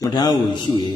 ကမ္မထာကိုရှုရ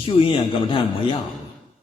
ရှုရင်ကမ္မထာမရအောင်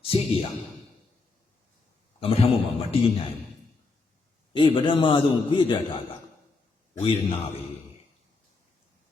စိတ်တရားကမ္မထာပေါ်မှာမတည်နိုင်ဘူးအေးပထမဆုံးပြည့်တတ်တာကဝေဒနာပဲ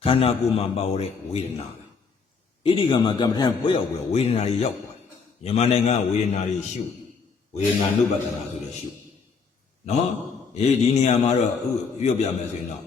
ခန္ဓာကိုယ်မှာပါဝတဲ့ဝေဒနာဣတိကမှာကမ္မထာပွဲရောက်ပြီးဝေဒနာတွေရောက်သွားတယ်မြန်မာနိုင်ငံကဝေဒနာတွေရှုဝေဒနာနုပတ္တနာဆိုတဲ့ရှုနော်အေးဒီနေရာမှာတော့ဥပြောပြမယ်ဆိုရင်တော့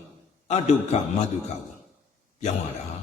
အဒုက္ခမဒုက္ခကိုပြောင်းရတာ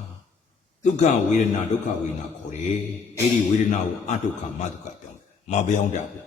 ဒုက္ခဝေဒနာဒုက္ခဝေဒနာခေါ်တယ်အဲ့ဒီဝေဒနာကိုအဒုက္ခမဒုက္ခပြောင်းတယ်မပြောင်းကြဘူး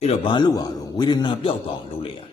အဲ့တော့ဘာလို့อ่ะတော့ဝေဒနာပျောက်သွားအောင်လုပ်လိုက်ရတယ်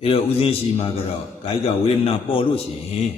အဲ့တော့ဥစဉ်ရှိမှာကတော့ကာယကဝေဒနာပေါ်လို့ရှိရင်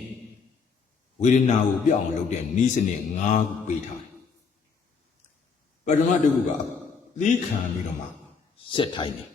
ဝေဒနာကိုပျောက်အောင်လုပ်တဲ့နီးစနစ်၅ခုပေးထားတယ်ပထမတစ်ခုကသီးခံပြီးတော့မှစက်ထိုင်းတယ်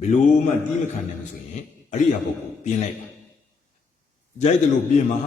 ဘယ်လို့မှတီးမခံနိုင်ဘူးဆိုရင်အရိယာပုဂ္ဂိုလ်ပြင်းလိုက်ပါကြိုက်တယ်လို့ပြင်မှာ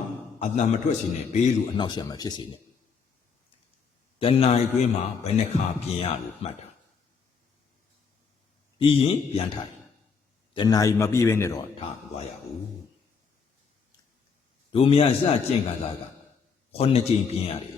အတန်မထွက်စီနဲ့ဘေးလူအနှောက်အယှက်မဖြစ်စေနဲ့တဏှာအတွင်းမှာဘယ်နှခါပြင်ရလို့မှတ်တာပြီးရင်ပြန်ထိုင်တဏှာကြီးမပြည့်ဘဲနဲ့တော့ထားမသွားရဘူးဒုမြတ်စကျင့်ကစားကခုနှစ်ကြိမ်ပြင်ရတယ်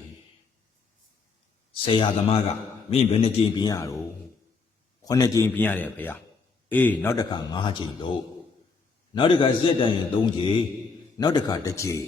ဆရာသမားကမင်းဘယ်နှကြိမ်ပြင်ရတော့ခုနှစ်ကြိမ်ပြင်ရတယ်ဗျာအေးနောက်တစ်ခါ၅ကြိမ်တော့နောက်တစ်ခါစက်တန်ရင်၃ကြိမ်နောက်တစ်ခါတစ်ကြိမ်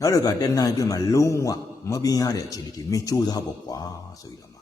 နောက်တစ်ခါတနင်္လာအတွင်းမှာလုံးဝမပြင်းရတဲ့အခြေအနေကြီးမင်းစူးစမ်းဖို့ကွာဆိုပြီးတော့မှ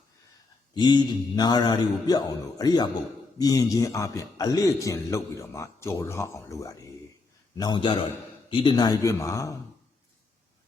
ဒီနာရာတွေကိုပြတ်အောင်လို့အရိယာပုတ်ပြင်ခြင်းအပြင်အလေးကျင့်လုပ်ပြီးတော့မှကြော်လွှားအောင်လုပ်ရတယ်။နောင်ကြတော့ဒီတနင်္လာအတွင်းမှာ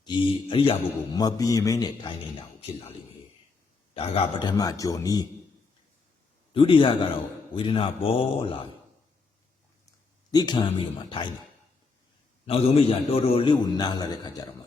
ဒီအရိယာပုတ်ကိုမပြင်းမင်းနဲ့ထိုင်နေတာကိုဖြစ်လာလိမ့်မယ်။ဒါကပထမကြော်နီးဒုတိယကတော့ဝေဒနာပေါ်လာပြီတိခံပြီးတော့မှထိုင်းတယ် နောက်ဆုံးမိကျတော်တော်လေးကိုနားလာတဲ့ခါကျတော့မှ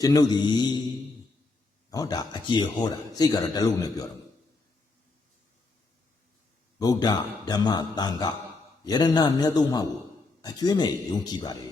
ကျွန်ုပ်ဒီနော်ဒါအကျေဟောတာစိတ်ကတော့တလုံးနဲ့ပြောတော့ဗုဒ္ဓဓမ္မသံဃာယရဏမြတ်သုံးပါးကိုအကျွေးမဲ့ယုံကြည်ပါလေ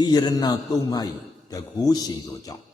ဤယရဏသုံးပါးဤတကူရှိသောကြောင့်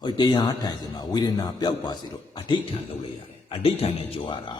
ဟောတရားထိုင်စမှာဝေဒနာပျောက်ပါစေတော့အဋိဋ္ဌံလုပ်လိုက်ရတယ်အဋိဋ္ဌံနဲ့ကြောရတာ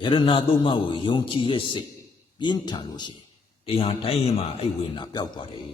ယရဏသုံးပါးကိုယုံကြည်တဲ့စိတ်ပြင်းထန်လို့ရှိရင် တရားတိုင်းရင်မှာအဲ့ဝေဒနာပျောက်သွားတယ်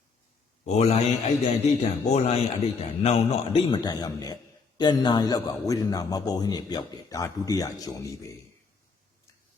။ပေါ်လာရင်အဲ့တိုင်အဋိဋ္ဌံပေါ်လာရင်အဋိဋ္ဌံနောင်တော့အဋိမတန်ရမနဲ့တဏှာရီလောက်ကဝေဒနာမပေါ်ဟင်းနဲ့ပျောက်တယ်ဒါဒုတိယဂျုံကြီးပဲ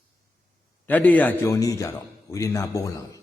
။တတိယဂျုံကြီးကြတော့ဝေဒနာပေါ်လာတယ်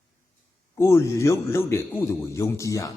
။ကိုယ်ရုပ်လုတ်တဲ့ကုသိုလ်ကိုယုံကြည်ရတယ်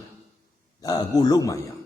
။ဒါကကိုယ်လုတ်မှရ။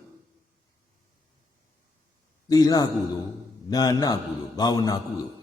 သီလကုသိုလ်နာနကုသိုလ်ဘာဝနာကုသိုလ်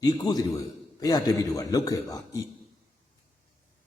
ဒီကုသိုလ်တွေဘုရားတပည့်တော်ကလုတ်ခဲ့ပါဤ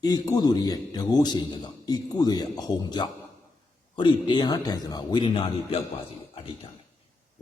ဤကုသိုလ်တွေရဲ့တကိုးရှိန်တယ်လို့ဤကုသိုလ်ရဲ့အဟုန်ကြောင့်ဟောဒီတရားထိုင်စမှာဝေဒနာတွေပျောက်ပါစေအဋ္ဌိတံ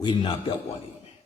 ဝေဒနာပျောက်သွားလိမ့်မယ်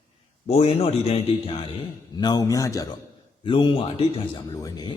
ပေါ်ရင်တော့ဒီတိုင်းအဋ္ဌိတံရတယ်နောင်များကြတော့လုံးဝအဋ္ဌိတံဆရာမလွယ်နဲ့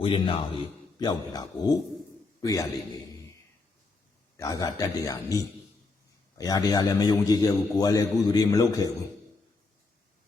ဝေဒနာတွေပျောက်နေတာကိုတွေ့ရလိမ့်မယ်ဒါကတတ္တရာနီးဘုရားတရားလည်းမယုံကြည်ခဲ့ဘူးကိုယ်ကလည်းကုသိုလ်တွေမလုပ်ခဲ့ဘူး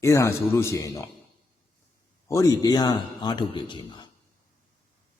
အဲ့ဒါဆိုလို့ရှိရင်တော့ဟောဒီတရားအားထုတ်တဲ့အချိန်မှာ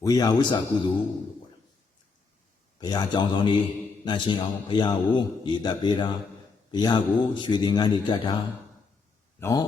ဝေယဝိသကုသိုလ်လို့ခေါ်တာဘုရားကြောင်ဆောင်နေနှံ့ရှင်းအောင်ဘုရားကိုရည်သက်ပေးတာဘုရားကိုရွှေသင်္ကန်းတွေကတ်တာနော်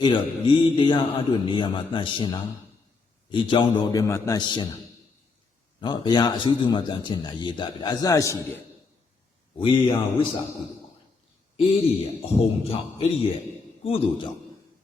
အဲ့တော့ဒီတရားအားထုတ်နေရာမှာတန့်ရှင်းတာဒီကြောင်တော်တွေမှာတန့်ရှင်းတာနော်ဘုရားအစုသူမှာတန့်ရှင်းတာရည်သက်ပေးတာအစရှိတဲ့ဝေယဝိသကုသိုလ်ခေါ်တာအဲ့ဒီရဲ့အဟုန်ကြောင့်အဲ့ဒီရဲ့ကုသိုလ်ကြောင့်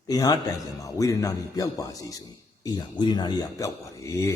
တရားတိုင်စင်မှာဝေဒနာတွေပျောက်ပါစေဆိုရင် အေးလားဝေဒနာတွေကပျောက်ပါလေ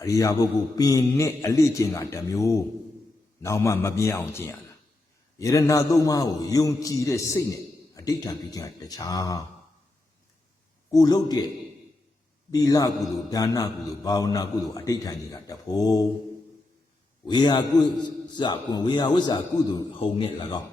အရိယာပုဂ္ဂိုလ်ပင်နဲ့အလိကျင့်ကတစ်မျိုးနောက်မှမပြင်းအောင်ကျင့်ရတာယရဏသုံးပါးကိုယုံကြည်တဲ့စိတ်နဲ့အဋိဋ္ဌံပြုခြင်းကတခြားကိုလုတ်တဲ့သီလကုသိုလ်ဒါနကုသိုလ်ဘာဝနာကုသိုလ်အဋိဋ္ဌံကြီးကတဖို့ဝေယကုစကွန်ဝေယဝိဇ္ဇာကုသိုလ်ဟုံနဲ့၎င်း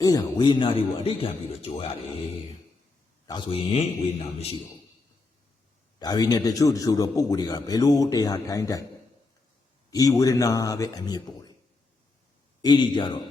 အဲ့ဒါဝေဒနာတွေကိုအဋိဋ္ဌံပြီးတော့ကြောရတယ်ဒါဆိုရင်ဝေဒနာမရှိတော့ဘူး ဒါပေမဲ့တချို့တချို့တော့ပုံကိုယ်တွေကဘယ်လိုတရားထိုင်းတိုင်းဒီဝေဒနာပဲအမြင့်ပေါ်တယ်အဲ့ဒီကြတော့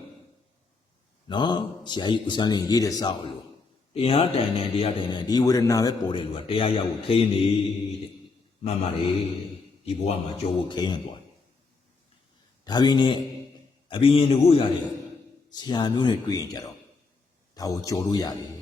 နော်ဆရာကြီးဦးစန်းလင်းရေးတဲ့စာအုပ်လို့တရားတိုင်တယ်တရားတိုင်တယ်ဒီဝေဒနာပဲပေါ်တယ်လို့ကတရားရဖို့ခိန်းနေတဲ့မှန်ပါတယ်ဒီဘဝမှာကြောဖို့ခိန်းရသွားတယ်ဒါပေမဲ့အဘိညာဉ်တကူရတယ်ဆရာမျိုးနဲ့တွေ့ရင်ကြတော့ဒါကိုကြော်လို့ရတယ်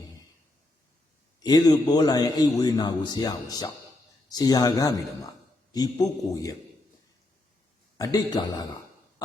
အေးသူပေါ်လာရင်အဲ့ဝေဒနာကိုဆရာကိုရှောက် ဆရာကမိတော့မှဒီပုဂ္ဂိုလ်ရဲ့အတိတ်ကာလက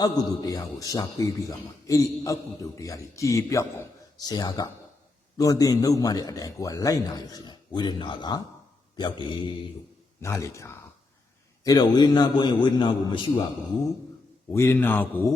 အကုသိုလ်တရားကိုရှာပေးပြီးကမှအဲ့ဒီအကုသိုလ်တရားတွေကြည်ပြောက်အောင်ဆရာကသွန်သင်နှုတ်မှတဲ့အတိုင်းကိုကလိုက်နာရရှင်ဝေဒနာကပျောက်တယ်လို့နားလေကြအဲ့တော့ဝေဒနာပေါ်ရင်ဝေဒနာကိုမရှိရဘူးဝေဒနာကို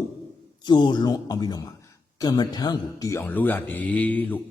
ကြော်လွန်အောင်ပြီးတော့မှကမ္မထံကိုတီအောင်လုပ်ရတယ်လို့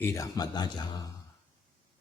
အဲ့ဒါမှတ်သားကြ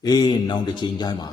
အေးနောင်တစ်ချိန်ကျမှ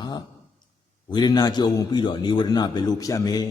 ဝေဒနာကြော်ဝင်ပြီးတော့နေဝေဒနာဘယ်လိုဖြတ်မယ်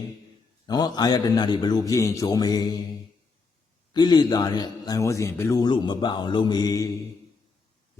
နော်အာယတနာတွေဘယ်လိုဖြစ်ရင်ကြော်မယ်ကိလေသာတဲ့တန်ဝစဉ်ဘယ်လိုလို့မပတ်အောင်လုပ်မယ်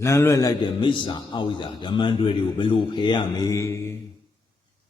လမ်းလွဲလိုက်တဲ့မိစ္ဆာအဝိဇ္ဇာဓမ္မန်တွေကိုဘယ်လိုဖယ်ရမယ်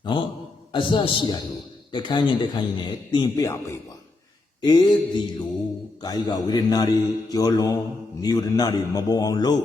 နော်အစရှိတာကိုတခန်းချင်းတခန်းချင်းနဲ့တင်ပြပေးပါအေးဒီလိုကာယကဝေဒနာတွေကြောလွန်နိဝရဏတွေမပေါ်အောင်လုပ်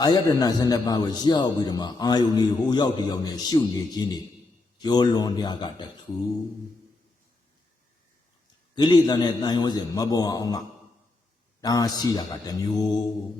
အာယတနာဆန္ဒပါကိုရောက်ပြီးတော့မှအာယုန်တွေဟိုရောက်တယောက်နဲ့ရှုနေခြင်းတွေကြောလွန်တရားကတထူကိလေသာနဲ့တန်ရောစဉ်မပေါ်အောင်ကတားရှိတာကတစ်မျိုး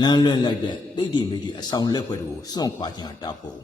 လမ်းလွဲလိုက်တဲ့တိတ်တိမေကြီးအဆောင်လက်ခွဲတွေကိုစွန့်ခွာခြင်းအတားဖို့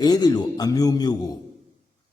အေးဒီလိုအမျိုးမျိုးကို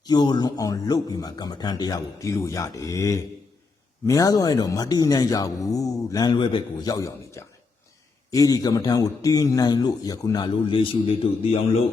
ကြော်လွန်အောင်လုပ်ပြီးမှကမ္မထံတရားကိုဒီလိုရတယ်။မရတော့ရင်တော့မတီးနိုင်ကြဘူးလမ်းလွဲဘက်ကိုရောက်ရောက်နေကြတယ်။ အဲဒီကမ္မထံကိုတီးနိုင်လို့ယခုနာလို့လေးရှုလေးတို့တီးအောင်လို့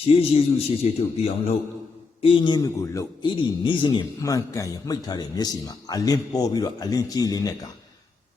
ရှေးရှေးရှုရှေးရှေးတို့တီးအောင်လို့အင်းကြီးမျိုးကိုလို့အဲဒီနိစနင်မှန်ကန်ရမှိတ်ထားတဲ့မျက်စိမှာအလင်းပေါ်ပြီးတော့အလင်းကြည်လင်းတဲ့က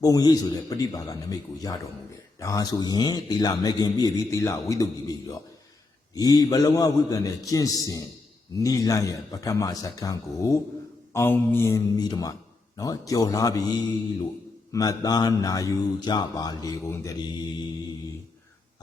ပုံရိပ်ဆိုတဲ့ပฏิပါကနမိတ်ကိုရတော်မူတယ်ဒါဆိုရင်သီလမကင်ပြည့်ပြီးသီလဝိတုဒ္ဓိပြီးတော့ဒီဘလဝဝိကံနဲ့ကျင့်စဉ်နိလရဲ့ပထမဇကံကို အောင်မြင်ပြီးတော့မှနော်ကြော်လာပြီလို့ မသားနာယူကြပါလေကုန်တည်း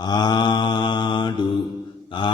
အာဒုအာ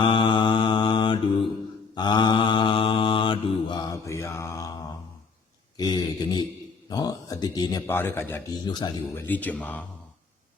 ဒုအာဒုဝါဘုရားအေးဒီနေ့နော်အတ္တိနဲ့ပါတဲ့ခါကျဒီဥစ္စာလေးကိုပဲလေ့ကျင့်ပါ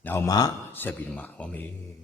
နောက်မှဆက်ပြီးတော့မှဟောမေး